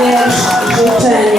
wiersz życzenia.